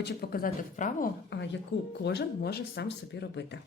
Хочу показати вправу, яку кожен може сам собі робити.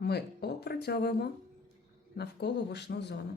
Ми опрацьовуємо навколо вушну зону.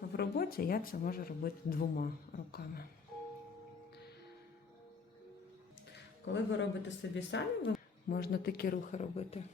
В роботі я це можу робити двома руками. Коли ви робите собі самі, ви можна такі рухи робити.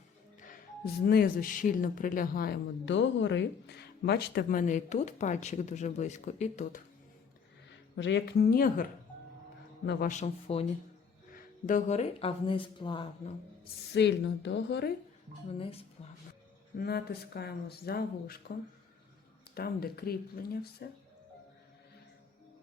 Знизу щільно прилягаємо догори. Бачите, в мене і тут пальчик дуже близько, і тут. Вже як негр на вашому фоні. Догори, а вниз плавно. Сильно догори, вниз плавно. Натискаємо за вушко, там, де кріплення все.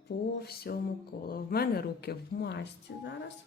По всьому колу. В мене руки в масці зараз.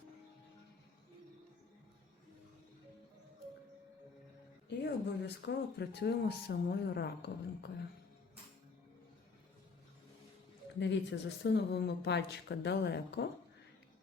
І обов'язково працюємо з самою раковинкою. Дивіться, засунули пальчика далеко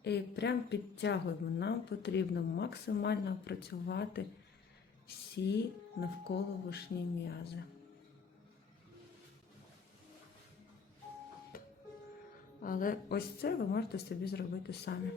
і прям підтягуємо. Нам потрібно максимально опрацювати всі навколо вишні м'язи. Але ось це ви можете собі зробити самі.